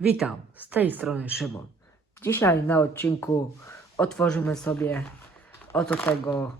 Witam, z tej strony Szymon. Dzisiaj na odcinku otworzymy sobie oto tego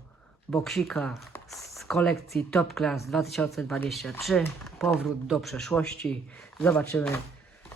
boksika z kolekcji Top Class 2023. Powrót do przeszłości. Zobaczymy,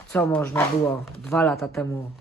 co można było dwa lata temu,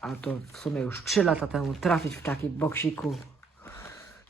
a to w sumie już 3 lata temu, trafić w takim boksiku.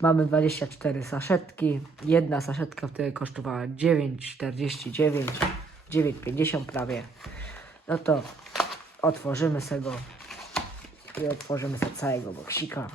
Mamy 24 saszetki. Jedna saszetka wtedy kosztowała 9,49, 9,50 prawie. No to otworzymy sobie go i otworzymy sobie całego boksika.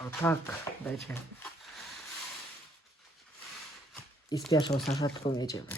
O tak, dajcie. I z pierwszą saszetką jedziemy.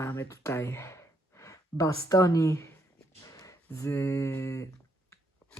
Mamy tutaj bastoni z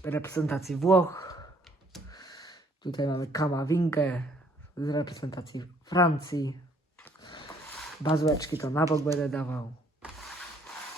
reprezentacji Włoch. Tutaj mamy Kamawinkę z reprezentacji Francji. Bazłeczki to na bok będę dawał.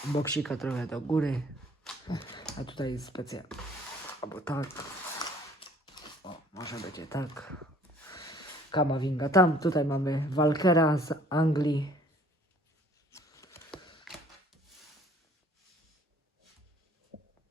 Boksika trochę do góry. A tutaj specjalnie. Albo tak. O, może będzie tak. Kamawinga tam. Tutaj mamy Walkera z Anglii.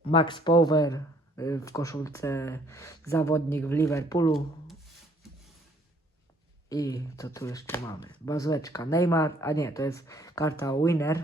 Max Power y, w koszulce zawodnik w Liverpoolu. I co tu jeszcze mamy? Bazłeczka Neymar, a nie, to jest karta Winner.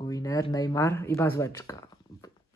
Winner, Neymar i bazłeczka.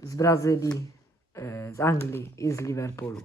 Z Brazylii, y, z Anglii i z Liverpoolu.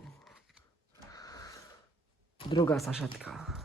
Druga saszetka.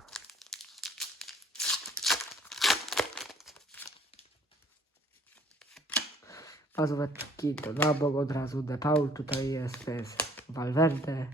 Pazóweczki to na bok od razu De Paul tutaj jest, jest Valverde.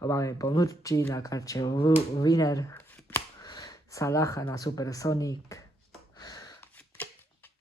Mamy Bonucci na karcie Winner. Salaha na Supersonic.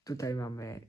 Tutaj mamy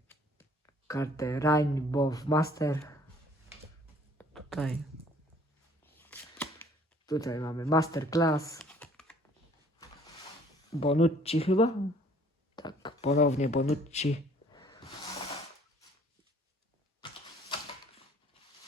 kartę Rainbow Master. Tutaj. Tutaj mamy Masterclass. Bonucci chyba? Tak, ponownie Bonucci.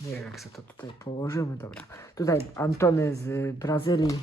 Nie wiem, jak sobie to tutaj położymy. Dobra. Tutaj Antony z Brazylii.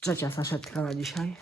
Trzecia saszetka na dzisiaj.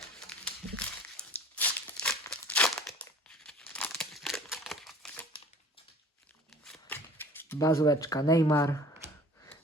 Bazłeczka Neymar.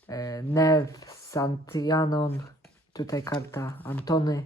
E, Nev Santianon. Tutaj karta Antony.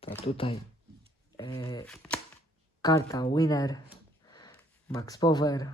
To tutaj e, karta Winner. Max Power.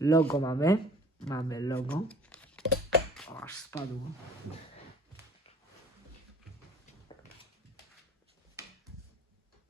Logo mamy. Mamy logo. O, aż spadło.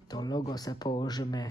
To logo se położymy.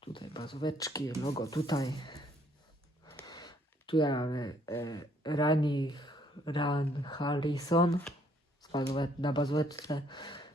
Tutaj bazóweczki, logo tutaj. Tu mamy e, Rani Ran Harrison na bazóweczce.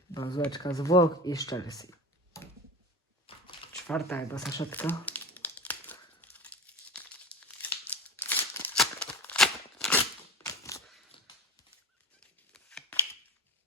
Bazóweczka z Włoch i z Chelsea. Czwarta chyba saszetka.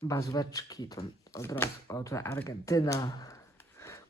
Bazłeczki to od razu od Argentyna.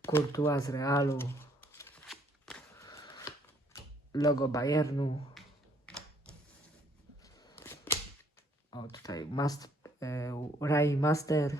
Courtois z Realu. Logo Bayernu. O tutaj mast, e, Rai Master.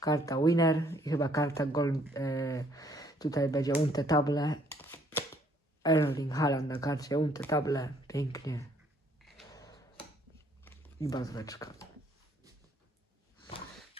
Karta Winner i chyba karta Gold. E, tutaj będzie Unte Table. Erling Haaland na karcie Unte Table. Pięknie. I bazweczka.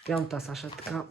Piąta saszetka.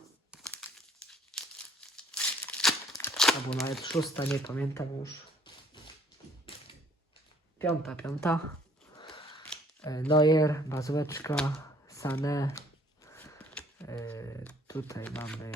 Albo nawet szósta, nie pamiętam już. Piąta, piąta. E, Neuer, bazłeczka, Sané. E, tutaj mamy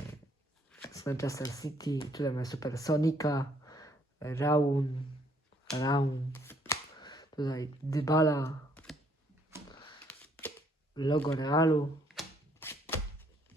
z Manchester City, tutaj mamy Super Sonika, Raun, Raun, tutaj Dybala, logo Realu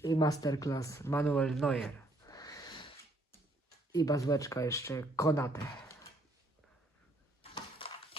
i masterclass Manuel Neuer i bazłeczka jeszcze Konate.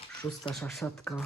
Szósta szaszatka.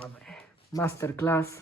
Mamy. Masterclass.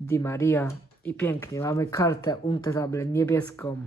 Di Maria. I pięknie. Mamy kartę Untable niebieską.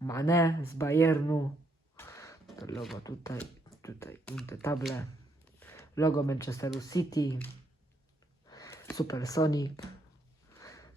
Mane z Bayernu. To logo tutaj. Tutaj Untable. Logo Manchesteru City. Supersonic.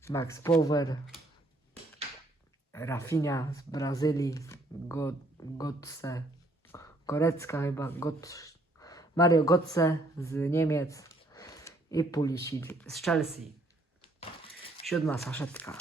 Max Power. Rafinha z Brazylii. Go, Gotze. Korecka chyba. Got, Mario Gotze z Niemiec. I Pulisic z Chelsea. Siódma saszetka.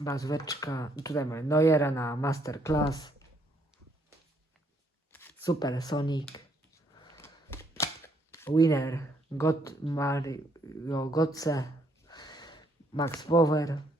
Bazweczka. Tutaj mamy Neuera na Masterclass. Super Sonic. Winner. God Mario Gotze. Max Power.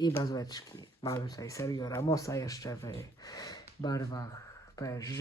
I bazłeczki. Mamy tutaj Sergio Ramosa jeszcze w barwach PSG.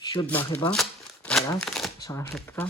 Siódma chyba. Teraz. Szaszetka.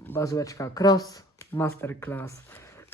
Bazłeczka Cross. Masterclass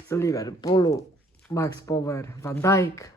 z Liverpoolu. Max Power Van Dijk.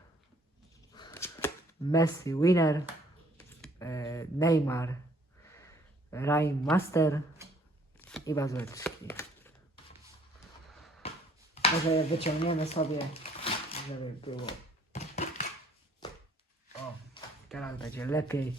Messi Winner. E, Neymar. Ryan Master. I bazłeczki. Może je wyciągniemy sobie, żeby było. O, teraz będzie lepiej.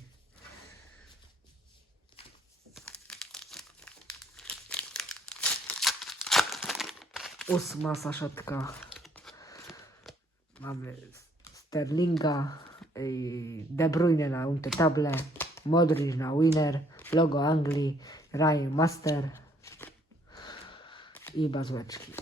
Ósma saszetka. Mamy Sterlinga, y, De Bruyne na Modric na Winner, logo Anglii, Ryan Master i bazłeczki.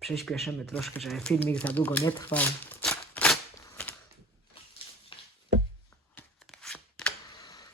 Przyspieszymy troszkę, żeby filmik za długo nie trwał.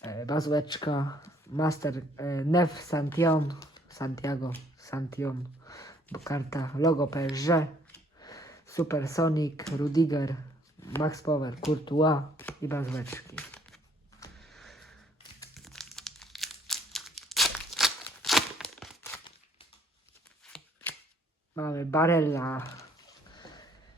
E, Bazłeczka, Master e, Nef Santion, Santiago, Santion, karta logo PSG, Super Sonic, Rudiger, Max Power, Courtois i bazłeczki. Mamy Barella.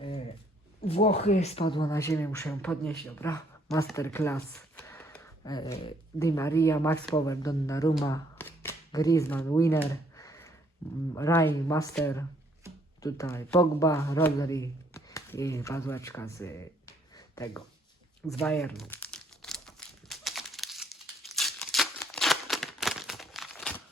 E, Włochy spadło na ziemię, muszę ją podnieść, dobra. Masterclass. E, Di Maria, Max Power, Donnarumma, Griezmann, Winner, mm, Ryan, Master, tutaj Pogba, Rodri i bazłeczka z tego, z Bayernu.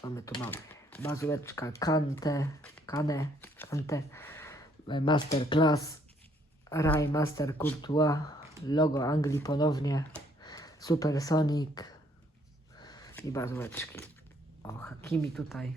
Co my tu mamy? Bazłeczka, Kante, Kane, Kante, e, Masterclass, Rai Master Courtois, logo Anglii ponownie, Supersonic i bazłeczki. O, Hakimi tutaj.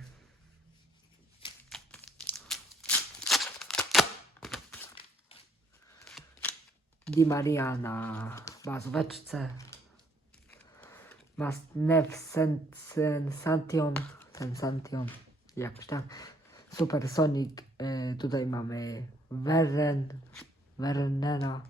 Di Maria na bazłeczce. Mas Nef Sen- Sen- Santion, jakoś tak. Supersonic, y, tutaj mamy Weren, Wernera,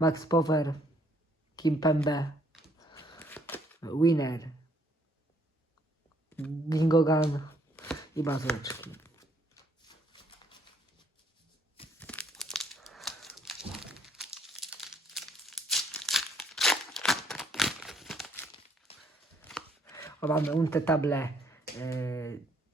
Max Power, Kimpembe, Winner, Gingogan i bazłeczki. O, mamy untę table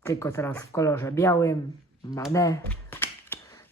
tylko teraz w kolorze białym. Mane,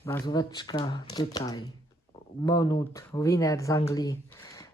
bazóweczka, tutaj Monut, Winner z Anglii,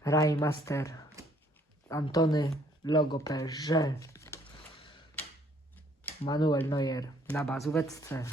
Rai Master, Antony, logo PSG, Manuel Neuer na bazóweczce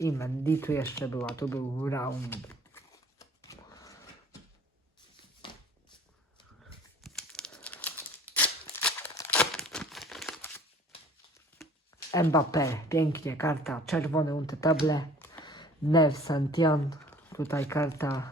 i Mendy tu jeszcze była, tu był round. Mbappé, pięknie, karta, czerwony untable, Nev Santian, tutaj karta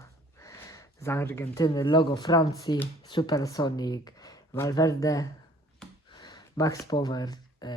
z Argentyny, logo Francji, Supersonic, Valverde, Max Power, e,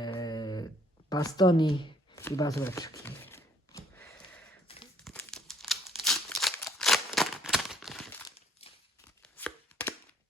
Bastoni i bazłeczki.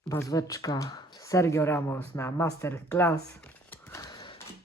Bazłeczka Sergio Ramos na Masterclass,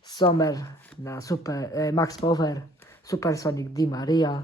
Sommer na Super, e, Max Power, Supersonic Di Maria,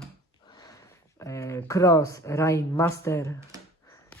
e, Cross, Rain Master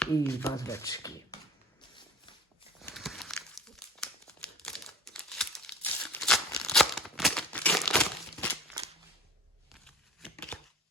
i bazweczki.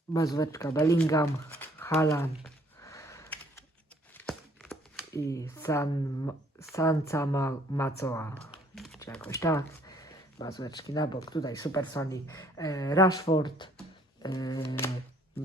Bazweczka Bellingham, Haaland i San, Sanca Ma, Macoa, czy jakoś tak. Bazłeczki na bok, tutaj Supersonic, e, Rashford, e,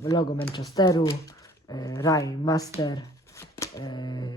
logo Manchesteru, e, Ryan Master, e,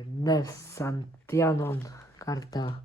Neves Santianon, karta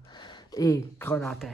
i Konate.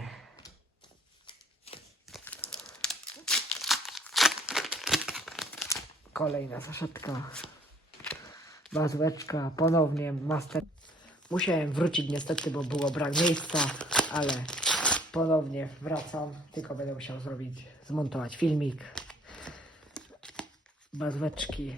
Kolejna zaszetka. Bazłeczka, ponownie master. Musiałem wrócić niestety, bo było brak miejsca, ale ponownie wracam. Tylko będę musiał zrobić, zmontować filmik. Bazweczki.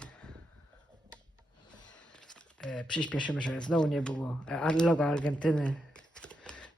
E, przyspieszymy, żeby znowu nie było. E, logo Argentyny.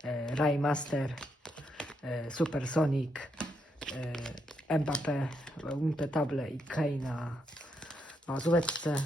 E, Ray Master. E, Supersonic. E, Mbappé. Umte Table i Kane na bazweczce.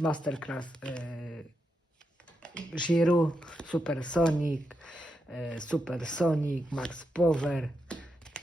Masterclass e, Giroud, Supersonic, e, Supersonic, Max Power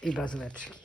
i bazleczki.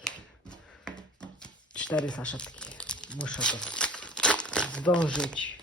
Cztery saszetki. Muszę to zdążyć,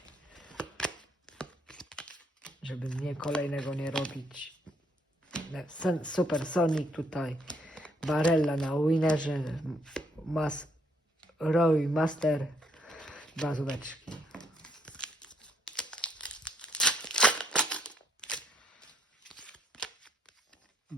żeby mnie kolejnego nie robić. Supersonic tutaj, Barella na winnerze, Mas Roy Master, bazóweczki.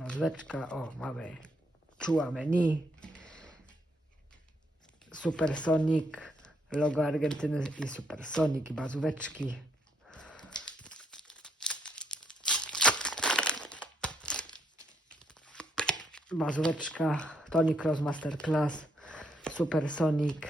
Bazleczka, o, mamy czuła menu, Supersonic, logo Argentyny i Supersonic i bazóweczki. Bazóweczka, Tony Cross Masterclass, Supersonic,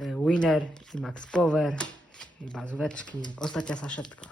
y, Winner i Max Power i bazóweczki. Ostatnia saszetka.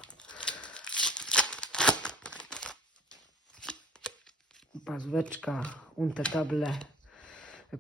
Bazóweczka, Unte Table,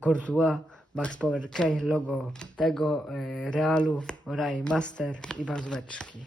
Courtois, Max Power K, logo tego, e, Realu, Ray Master i bazóweczki.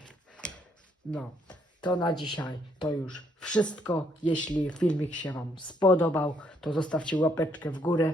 No, to na dzisiaj to już wszystko. Jeśli filmik się Wam spodobał, to zostawcie łapeczkę w górę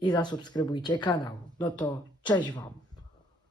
i zasubskrybujcie kanał. No to cześć Wam!